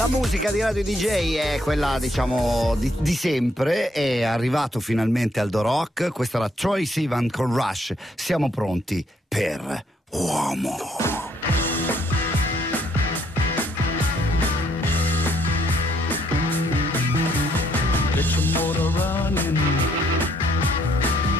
La musica di Radio DJ è quella, diciamo, di, di sempre. È arrivato finalmente Aldo Rock. Questo era Troy Sivan con Rush. Siamo pronti per Uomo.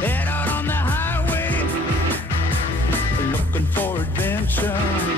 Head out on the highway, looking for adventure.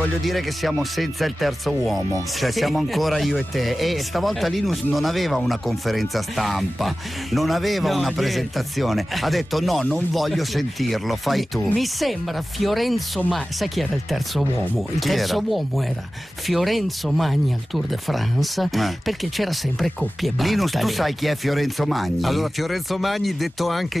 Voglio dire che siamo senza il terzo uomo, cioè Sì. siamo ancora io e te. E stavolta Linus non aveva una conferenza stampa, non aveva No, una niente. presentazione. Ha detto no, non voglio sentirlo, fai Mi- tu. Mi sembra Fiorenzo Magni, sai chi era il terzo uomo? Il Chi terzo era? uomo era Fiorenzo Magni al Tour de France Eh. perché c'era sempre coppie Bartali. Linus, tu sai chi è Fiorenzo Magni? Allora, Fiorenzo Magni, detto anche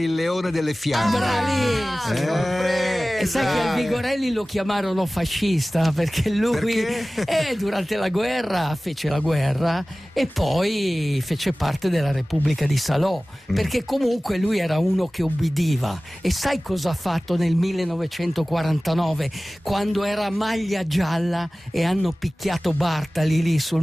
il leone delle fiamme. Bravissimo! Eh, E sai che al Vigorelli lo chiamarono fascista perché lui Perché? eh, durante la guerra fece la guerra e poi fece parte della Repubblica di Salò Mm. perché comunque lui era uno che ubbidiva e sai cosa ha fatto nel 1949 quando era maglia gialla e hanno picchiato Bartali lì sul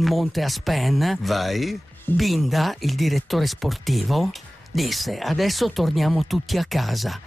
monte Aspen Vai. Binda, il direttore sportivo, disse adesso torniamo tutti a casa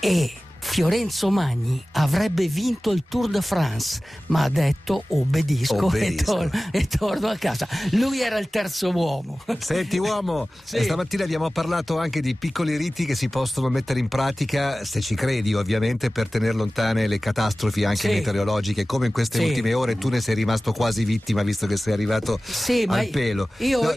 e Fiorenzo Magni avrebbe vinto il Tour de France, ma ha detto obbedisco, E, Obbedisco. tor- e torno a casa. Lui era il terzo uomo. Senti uomo, Sì. stamattina abbiamo parlato anche di piccoli riti che si possono mettere in pratica, se ci credi ovviamente, per tenere lontane le catastrofi anche Sì. meteorologiche, come in queste Sì. ultime ore tu ne sei rimasto quasi vittima visto che sei arrivato Sì, al pelo. io- No,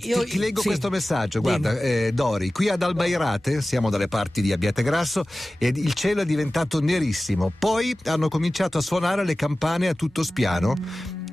io- ti, ti leggo questo messaggio, guarda, eh, Dori, qui ad Albairate, siamo dalle parti di Abbiategrasso, e il cielo è diventato nerissimo, poi hanno cominciato a suonare le campane a tutto spiano.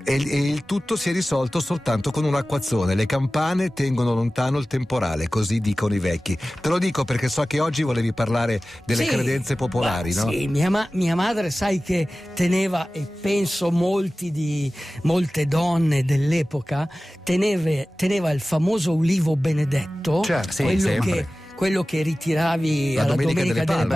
E il, tutto si è risolto soltanto con un acquazzone. Le campane tengono lontano il temporale, così dicono i vecchi. Te lo dico perché so che oggi volevi parlare delle Sì, credenze popolari, ma no? Sì, mia, ma- mia madre sai che teneva, e penso molti di, molte donne dell'epoca, teneve- teneva il famoso ulivo benedetto, Certo, sì, quello, sempre. che, quello che ritiravi La alla Domenica Domenica, delle delle Palme,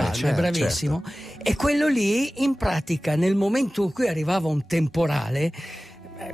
Palme, certo, bravissimo. E quello lì, in pratica, nel momento in cui arrivava un temporale,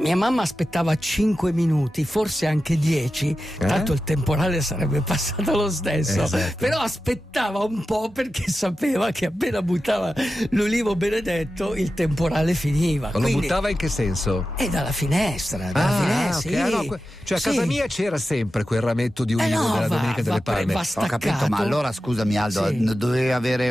mia mamma aspettava 5 minuti, forse anche 10, tanto il temporale sarebbe passato lo stesso, Esatto. però aspettava un po' perché sapeva che appena buttava l'ulivo benedetto il temporale finiva. Ma lo Quindi- buttava in che senso? E dalla finestra, dalla Ah, finestra, ok. sì. Ah, no, que- cioè a Sì. casa mia c'era sempre quel rametto di Eh ulivo no, della va- Domenica va delle Palme. va Ho capito, ma allora scusami Aldo, Sì. dovevi avere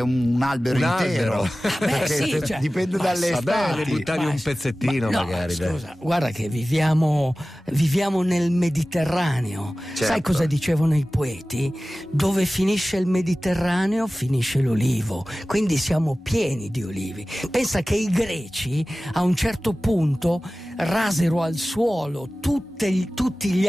un albero Un intero. albero. Beh, Perché sì, cioè, dipende dalle Vabbè, le buttavi Ma- un pezzettino ma no, magari. Scusa, guarda che viviamo, viviamo nel Mediterraneo. Certo. Sai cosa dicevano i poeti? Dove finisce il Mediterraneo finisce l'olivo. Quindi siamo pieni di olivi. Pensa che i greci a un certo punto rasero al suolo tutte tutti gli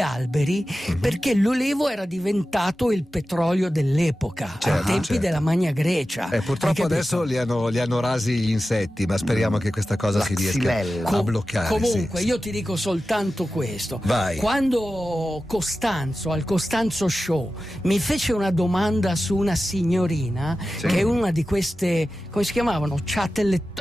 alberi Mhm. perché l'olivo era diventato il petrolio dell'epoca, ai Certo, tempi certo. della Magna Grecia. Eh, purtroppo adesso li hanno, li hanno rasi gli insetti, ma speriamo che questa cosa La si riesca xylella. a bloccare. Comunque, sì. io ti dico soltanto questo. Vai. Quando Costanzo, al Costanzo Show, mi fece una domanda su una signorina, che è una di queste, come si chiamavano? Chat,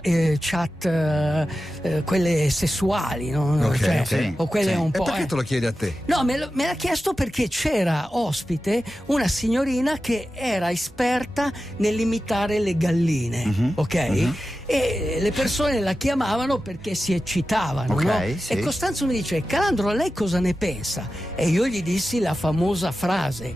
eh, chat eh, eh, quelle sessuali, no? Ok, Cioè, sì, o quelle sì. un E po'. perché eh. te lo chiedi a te? No, me, lo- me l'ha chiesto perché c'era ospite una signorina che era esperta nell'imitare le galline, Mhm, ok? E le persone la chiamavano perché si eccitavano, Ok, no? sì. E Costanzo mi dice, Calandro, lei cosa ne pensa? E io gli dissi la famosa frase,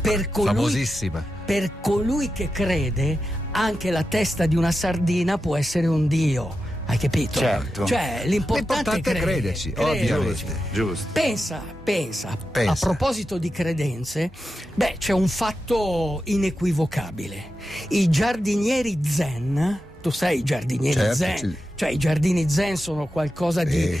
per colui, Famosissima. per colui che crede, anche la testa di una sardina può essere un dio. Hai capito? Certo. Cioè, l'importante, L'importante è è crederci, crederci. ovviamente. Giusto. Pensa, pensa, Pensa. a proposito di credenze, beh, c'è un fatto inequivocabile. I giardinieri zen, tu sai i giardinieri Certo, zen, sì. cioè i giardini zen sono qualcosa di Sì.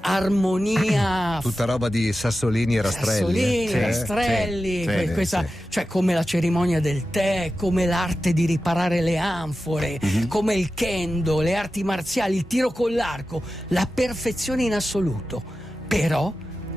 armonia Tutta roba di sassolini e rastrelli. Sassolini, eh? Sì, rastrelli, sì, que- sì, questa- cioè come la cerimonia del tè, come l'arte di riparare le anfore, Mhm. come il kendo, le arti marziali, il tiro con l'arco, la perfezione in assoluto. Però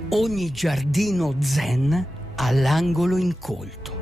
ogni giardino zen ha l'angolo incolto.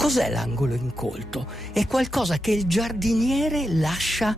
Cos'è l'angolo incolto? È qualcosa che il giardiniere lascia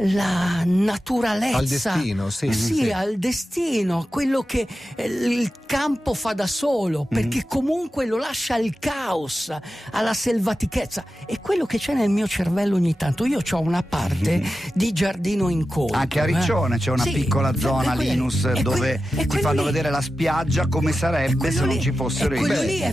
alla naturalezza. Al destino, sì, Sì, sì. al destino, a quello che eh, il campo fa da solo, perché comunque lo lascia al caos, alla selvatichezza. È quello che c'è nel mio cervello ogni tanto. Io ho una parte di giardino incolto. Anche a eh. Riccione c'è una Sì, piccola zona è quello- Linus è dove quel- è ti fanno lì. vedere la spiaggia come sarebbe se non lì- ci fossero i quello lì è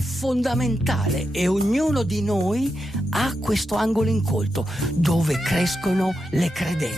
fondamentale e ognuno di noi ha questo angolo incolto dove crescono le credenze.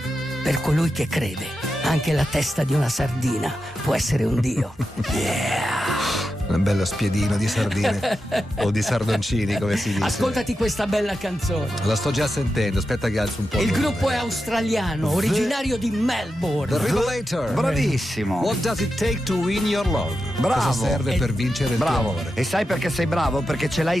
Per colui che crede, anche la testa di una sardina può essere un dio. Un bello spiedino di sardine o di sardoncini, come si dice. Ascoltati questa bella canzone. La sto già sentendo, aspetta che alzo un po'. Il gruppo è australiano, originario di The Melbourne. Revelator. Bravissimo. What does it take to win your love? Bravo. Cosa serve E- per vincere il Bravo. tuo amore? E sai perché sei bravo? Perché ce l'hai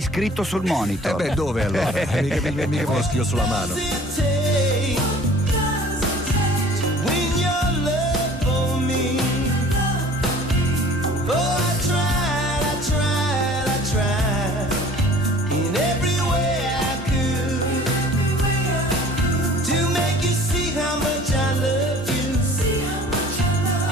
scritto sul Eh monitor. beh, dove allora? Eh, mica, mica, mica me lo scrivo sulla mano.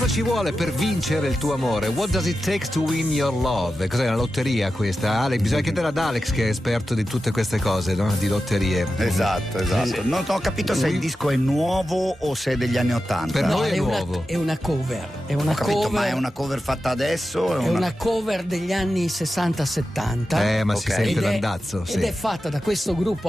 Cosa ci vuole per vincere il tuo amore? What does it take to win your love? Cos'è una lotteria questa? Alex, bisogna chiedere ad Alex che è esperto di tutte queste cose, no? Di lotterie. Esatto, esatto. Non ho capito se il disco è nuovo o se è degli anni Ottanta. Per No, noi è è una, nuovo. è una cover. È una Ho capito, cover. ma è una cover fatta adesso? È una cover degli anni 60-70. Eh, ma si Ok. sente Ed è, l'andazzo. sì. ed è fatta da questo gruppo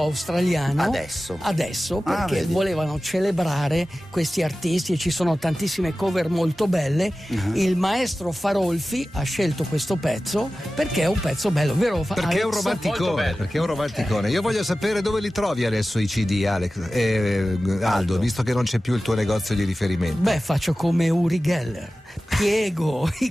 australiano Adesso? adesso Ah, perché vedi. volevano celebrare questi artisti e ci sono tantissime cover molto belle Uh-huh. il maestro Farolfi ha scelto questo pezzo perché è un pezzo bello vero Perché è un romanticone, perché è un romanticone. Io voglio sapere dove li trovi adesso i CD, Alex. Eh, Aldo, Aldo. visto che non c'è più il tuo negozio di riferimento. Beh, faccio come Uri Geller. Piego i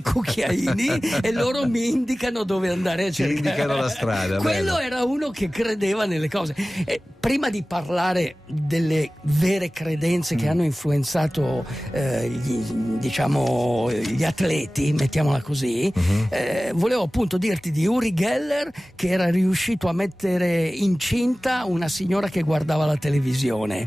cucchiaini e loro mi indicano dove andare a cercare. indicano la strada, Quello bello. era uno che credeva nelle cose. E prima di parlare delle vere credenze Mm. che hanno influenzato eh, gli, diciamo, gli atleti, mettiamola così, Mm-hmm. eh, volevo appunto dirti di Uri Geller che era riuscito a mettere incinta una signora che guardava la televisione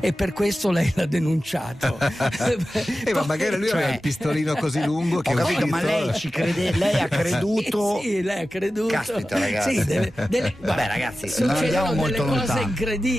e per questo lei l'ha denunciato. Eh, ma magari lui aveva Cioè- il pistolino così lungo che Ho è capito, ma lei ci crede, lei ha creduto. Sì, sì, lei ha creduto. Caspita, ragazzi. Sì, delle- delle- Vabbè, ragazzi, non andiamo molto lontano.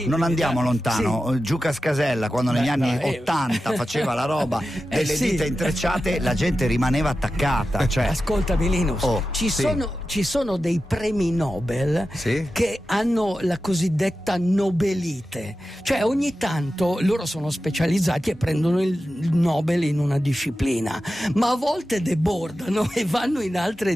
Non andiamo Sì. lontano. Giù Cascasella, quando negli Beh, anni no, eh. 80 faceva la roba delle Eh, sì. dita intrecciate, la gente rimaneva attaccata. Cioè, Ascoltami Linus, Oh, ci, sì. sono, ci sono dei premi Nobel Sì. che hanno la cosiddetta Nobelite, cioè ogni tanto loro sono specializzati e prendono il Nobel in una disciplina, ma a volte debordano e vanno in altre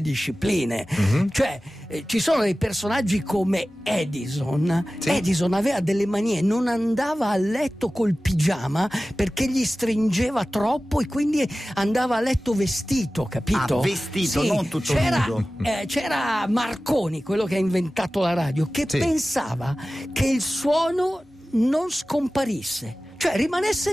discipline. Mhm. Cioè eh, ci sono dei personaggi come Edison. Sì. Edison aveva delle manie, non andava a letto col pigiama perché gli stringeva troppo e quindi andava a letto vestito, capito? Ah, vestito, non tutto c'era, eh, c'era Marconi, quello che ha inventato la radio, che Sì. pensava che il suono non scomparisse. Cioè rimanesse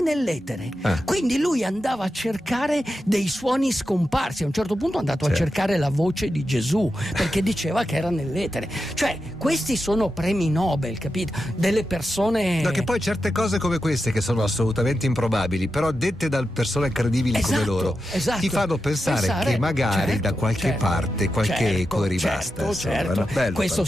nell'etere. Ah. Quindi lui andava a cercare dei suoni scomparsi. A un certo punto è andato Certo. a cercare la voce di Gesù perché diceva che era nell'etere. Cioè, questi sono premi Nobel, capito? Delle persone. No, che poi certe cose come queste, che sono assolutamente improbabili, però dette da persone credibili come Esatto, loro, esatto. ti fanno pensare, Pensare, che magari certo, da qualche certo, parte qualche certo, eco è rimasta. certo, certo. Bello, Questo bello.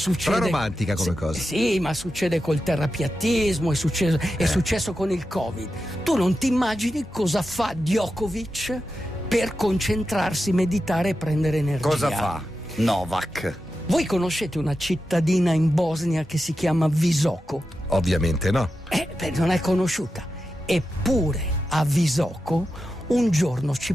succede. Però romantica come cosa. Sì, ma succede col terrapiattismo, è successo, Eh. è successo con il Covid. Tu non ti immagini cosa fa Djokovic per concentrarsi, meditare e prendere energia. cosa fa? Novak. Voi conoscete una cittadina in Bosnia che si chiama Visoko? Ovviamente no. Eh, beh, non è conosciuta. Eppure a Visoko un giorno ci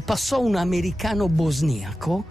passò un americano bosniaco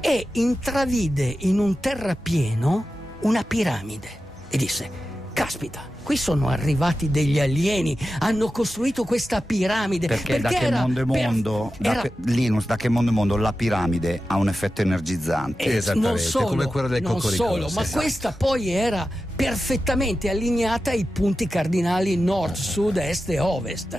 e intravide in un terrapieno una piramide e disse: Caspita, qui sono arrivati degli alieni, hanno costruito questa piramide. Perché, da che era mondo è per- mondo, da era- che- Linus, da che mondo è mondo, la piramide ha un effetto energizzante. Eh, Esattamente, non solo, come quella del non solo, ma esatto. questa poi era perfettamente allineata ai punti cardinali nord, sud, est e ovest.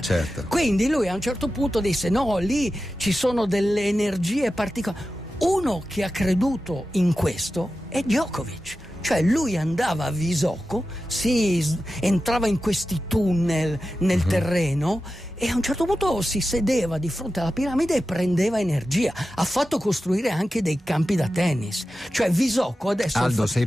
Certo. Quindi lui a un certo punto disse: No, lì ci sono delle energie particolari. Uno che ha creduto in questo è Djokovic. Cioè lui andava a Visocco, si entrava in questi tunnel nel terreno e a un certo punto si sedeva di fronte alla piramide e prendeva energia. Ha fatto costruire anche dei campi da tennis. Cioè Visocco adesso... Aldo, fa- sei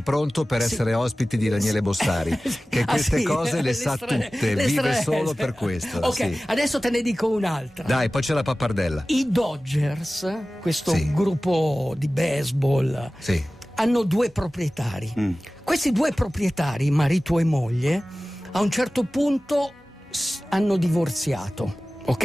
pronto per Sì. essere ospite di Daniele Bossari? Che Ah, queste sì? cose le sa stra- tutte, le vive stra- solo per questo. Ok, adesso te ne dico un'altra. Dai, poi c'è la pappardella. I Dodgers, questo gruppo di baseball, Sì. Hanno due proprietari. Questi due proprietari, marito e moglie, a un certo punto hanno divorziato, ok?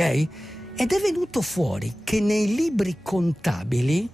Ed è venuto fuori che nei libri contabili,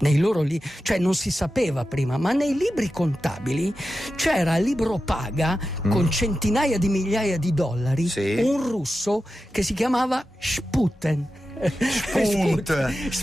nei loro li- cioè non si sapeva prima, ma nei libri contabili c'era a libro paga con centinaia di migliaia di dollari Sì. un russo che si chiamava Sputen. Spunt.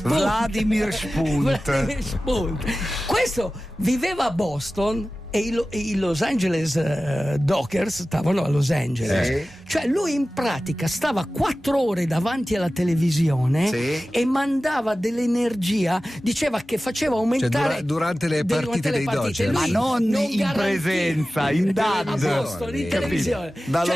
Vladimir Spunt. Vladimir Spunt. Questo viveva a Boston e i, e i Los Angeles eh, Dockers stavano a Los Angeles. Sì. Cioè lui in pratica stava quattro ore davanti alla televisione Sì. e mandava dell'energia, diceva che faceva aumentare Cioè, dura- durante le durante partite le dei. Dodgers. Lui Ma non in garantiva- presenza, in a. Boston, in Capito? televisione. Da Cioè,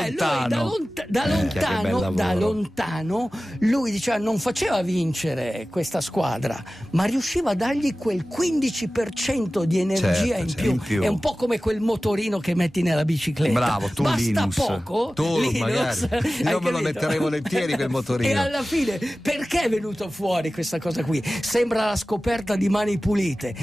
lui lontano. da, lonta- da Eh, lontano, lavoro. da lontano, lui diceva non faceva vincere questa squadra, ma riusciva a dargli quel 15% di energia Certo, in, più. In più. È un po' come quel motorino che metti nella bicicletta. Bravo, tu, Basta Linus. poco. Tu, Linus, magari. Io me lo metterei volentieri quel motorino. E alla fine, perché è venuto fuori questa cosa qui? Sembra la scoperta di mani pulite,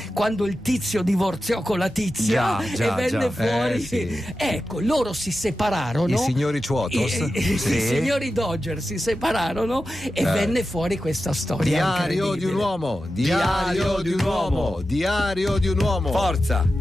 quando il tizio divorziò con la tizia Già, già, e venne già. fuori. Eh, sì. Ecco, loro si separarono. I signori Chuotos? I, i- Sì. i signori Dodger si separarono e venne fuori questa storia. Diario di un uomo, diario di un uomo, diario di un uomo. Forza.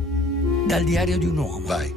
Dal diario di un uomo. Vai.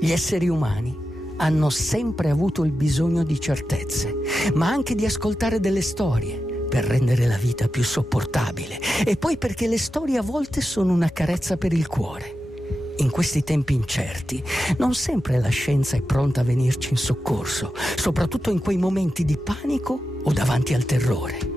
Gli esseri umani hanno sempre avuto il bisogno di certezze, ma anche di ascoltare delle storie per rendere la vita più sopportabile e poi perché le storie a volte sono una carezza per il cuore. In questi tempi incerti, non sempre la scienza è pronta a venirci in soccorso, soprattutto in quei momenti di panico o davanti al terrore.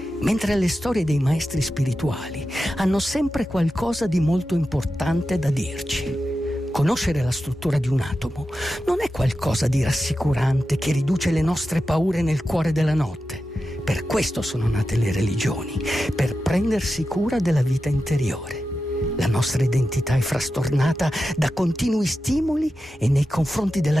Mentre le storie dei maestri spirituali hanno sempre qualcosa di molto importante da dirci. Conoscere la struttura di un atomo non è qualcosa di rassicurante che riduce le nostre paure nel cuore della notte. Per questo sono nate le religioni, per prendersi cura della vita interiore. La nostra identità è frastornata da continui stimoli e nei confronti della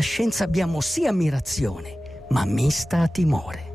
scienza abbiamo sì ammirazione, ma mista a timore.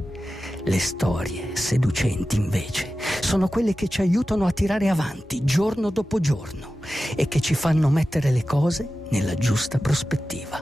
Le storie seducenti invece sono quelle che ci aiutano a tirare avanti giorno dopo giorno e che ci fanno mettere le cose nella giusta prospettiva.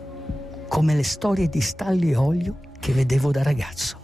Come le storie di Stalli e Olio che vedevo da ragazzo.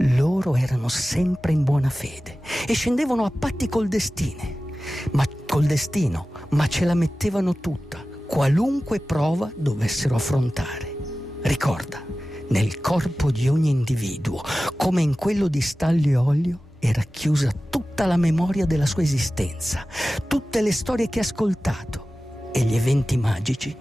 Loro erano sempre in buona fede e scendevano a patti col destino, ma col destino, ma ce la mettevano tutta, qualunque prova dovessero affrontare. Ricorda, nel corpo di ogni individuo, come in quello di Stalli e Olio, era chiusa tutta la memoria della sua esistenza, tutte le storie che ha ascoltato e gli eventi magici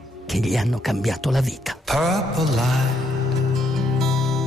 che gli hanno cambiato la vita. Purple light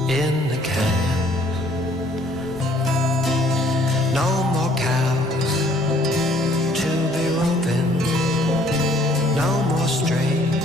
in the canyon. No more cows to be roping. No more strays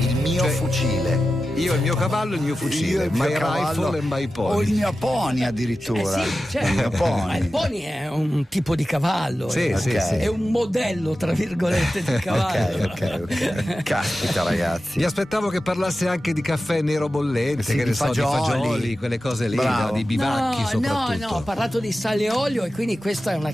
Il mio Cioè, fucile. Io il mio cavallo e il mio fucile, il my cavallo rifle and my O il pony. mio pony addirittura. Eh sì, certo. Il mio pony. Ma il pony è un tipo di cavallo, Sì, è, sì, Ok. sì. è un modello, tra virgolette, di cavallo. Ok, ok, ok. Caspita, ragazzi. Mi aspettavo che parlasse anche di caffè nero bollente, Sì, che di ne so, fagioli. di fagioli, quelle cose lì, Bravo. no, di bivacchi no, soprattutto. no, no, ho parlato di sale e olio e quindi questa è una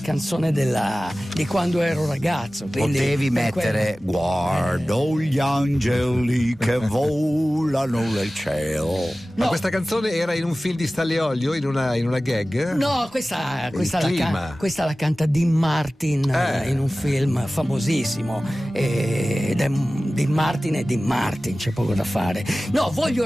canzone della- di quando ero ragazzo. quindi Potevi mettere quello- Guardo gli angeli che volano nulla il cielo. Ma No. questa canzone era in un film di Stanley Olio, in una, in una gag? No, questa, questa, la, can- questa la canta Dean Martin eh, Eh. in un film famosissimo. eh, Ed è Dean Martin e Dean Martin, c'è poco da fare. No, voglio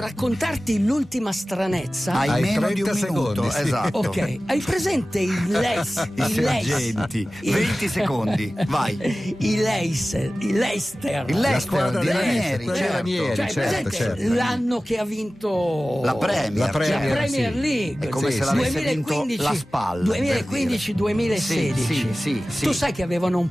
raccontarti l'ultima stranezza. Hai, Hai meno di un 30 minuto, secondi, sì. esatto. Ok, hai presente i Leis? I sergenti. 20 secondi, vai. I Leicester, i Leicester. Il La Leicester squadra di di Ranieri, certo. Ranieri, Cioè, hai certo, presente certo. l'anno che ha vinto La Premier, La Premier, la Premier sì. League È come Sì, se l'avesse vinto la spalla. 2015-2016 Sì, sì, sì, sì. tu sai che avevano un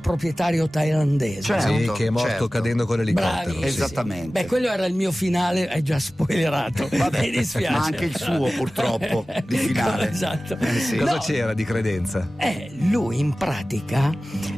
proprietario thailandese Certo. Sì, che è morto certo. cadendo con l'elicottero. Bravi. sì, sì. Esattamente. Beh, quello era il mio finale, hai già spoilerato. Mi dispiace. ma anche il suo, purtroppo, di finale. esatto. Eh, sì. Cosa No, c'era di credenza? eh, lui in pratica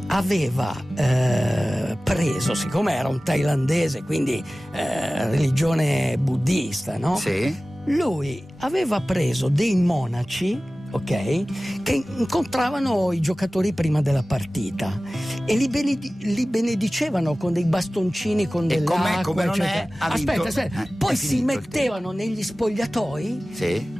aveva eh, preso, siccome era un thailandese, quindi eh, religione buddista, no? Sì. Lui aveva preso dei monaci, ok, che incontravano i giocatori prima della partita e li, benedi- li benedicevano con dei bastoncini, con E dell'acqua. come non è. Aspetta, aspetta. Eh, Poi è si mettevano negli spogliatoi Sì.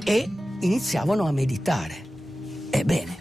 e iniziavano a meditare. Ebbene,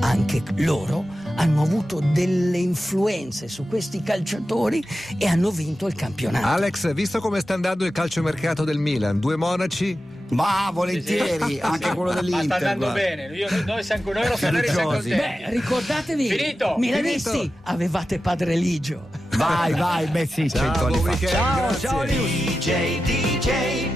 anche loro hanno avuto delle influenze su questi calciatori e hanno vinto il campionato. Alex, visto come sta andando il calciomercato del Milan, due monaci, ma volentieri, sì, anche quello dell'Inter. Ma sta andando guarda. bene. Io, noi siamo, noi rossoneri siamo contenti. Beh, ricordatevi, Finito. milanisti, Finito. avevate padre Ligio. Vai, vai, beh sì, ciao, weekend, ciao, grazie. ciao DJ, DJ,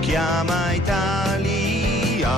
chiama Italia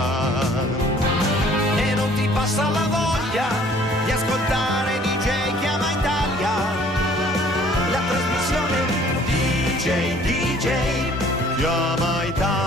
e non ti passa la voglia di ascoltare DJ, chiama Italia. La trasmissione DJ, DJ, chiama Italia